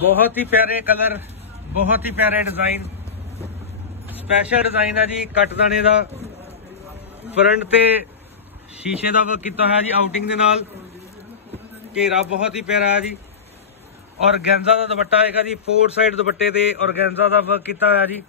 ਬਹੁਤ ਹੀ ਪਿਆਰੇ ਕਲਰ, ਬਹੁਤ ਹੀ ਪਿਆਰੇ ਡਿਜ਼ਾਈਨ ਸਪੈਸ਼ਲ ਡਿਜ਼ਾਈਨ ਹੈ ਜੀ, ਕੱਟ ਦਾਣੇ ਦਾ। ਫਰੰਟ ਤੇ ਸ਼ੀਸ਼ੇ ਦਾ ਵਰਕ ਕੀਤਾ ਹੋਇਆ ਜੀ ਆਊਟਿੰਗ ਦੇ ਨਾਲ। ਘੇਰਾ ਬਹੁਤ ਹੀ ਪਿਆਰਾ ਹੈ ਜੀ। ਔਰਗੈਂਜ਼ਾ ਦਾ ਦੁਪੱਟਾ ਆਏਗਾ ਜੀ ਫੋਰ ਸਾਈਡ ਦੁਪੱਟੇ ਤੇ ਔਰਗੈਂਜ਼ਾ ਦਾ ਵਰਕ ਕੀਤਾ ਹੋਇਆ ਜੀ।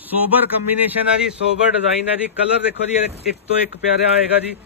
ਸੋਬਰ ਕੰਬੀਨੇਸ਼ਨ ਹੈ ਜੀ ਸੋਬਰ ਡਿਜ਼ਾਈਨ ਹੈ ਜੀ। ਕਲਰ ਦੇਖੋ ਜੀ ਇਹ ਇੱਕ ਤੋਂ ਇੱਕ ਪਿਆਰਾ ਆਏਗਾ ਜੀ।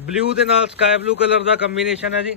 ਬਲੂ ਦੇ ਨਾਲ ਸਕਾਈ ਬਲੂ ਕਲਰ ਦਾ ਕੰਬੀਨੇਸ਼ਨ ਹੈ ਜੀ।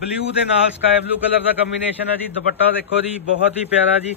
ਬਲੂ ਦੇ ਨਾਲ ਸਕਾਈ ਬਲੂ ਕਲਰ ਦਾ ਕੰਬੀਨੇਸ਼ਨ ਹੈ ਜੀ, ਦੁਪੱਟਾ ਦੇਖੋ ਜੀ, ਬਹੁਤ ਹੀ ਪਿਆਰਾ ਜੀ।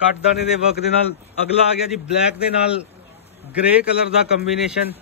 ਕੱਟ ਦਾਣੇ ਦੇ ਵਰਕ ਦੇ ਨਾਲ, ਅਗਲਾ ਆ ਗਿਆ ਜੀ ਬਲੈਕ ਦੇ ਨਾਲ ਗ੍ਰੇ ਕਲਰ ਦਾ ਕੰਬੀਨੇਸ਼ਨ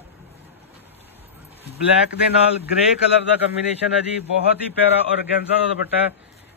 ਬਲੈਕ ਦੇ ਨਾਲ ਗ੍ਰੇ ਕਲਰ ਦਾ ਕੰਬੀਨੇਸ਼ਨ ਹੈ ਜੀ, ਬਹੁਤ ਹੀ ਪਿਆਰਾ ਔਰਗੈਂਜ਼ਾ ਦਾ ਦੁਪੱਟਾ। ਹੈ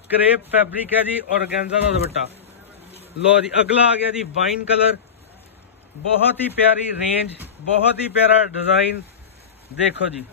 ਕ੍ਰੇਪ ਫੈਬਰਿਕ ਹੈ ਜੀ ਔਰਗੈਂਜ਼ਾ ਦਾ ਦੁਪੱਟਾ। ਲੋ ਜੀ, ਅਗਲਾ ਆ ਗਿਆ ਜੀ ਵਾਈਨ ਕਲਰ ਬਹੁਤ ਹੀ ਪਿਆਰੀ ਰੇਂਜ ਬਹੁਤ ਹੀ ਪਿਆਰਾ ਡਿਜ਼ਾਈਨ ਦੇਖੋ ਜੀ।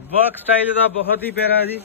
ਵਰਕ ਸਟਾਈਲ ਦਾ ਬਹੁਤ ਹੀ ਪਿਆਰਾ ਹੈ ਜੀ।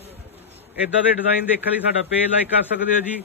ਇਦਾਂ ਦੇ ਡਿਜ਼ਾਈਨ ਦੇਖਣ ਲਈ ਸਾਡਾ ਪੇਜ ਲਾਈਕ ਕਰ ਸਕਦੇ ਹੋ ਜੀ।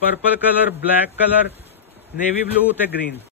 Purple colour black colour navy blue ਤੇ ਗ੍ਰੀਨ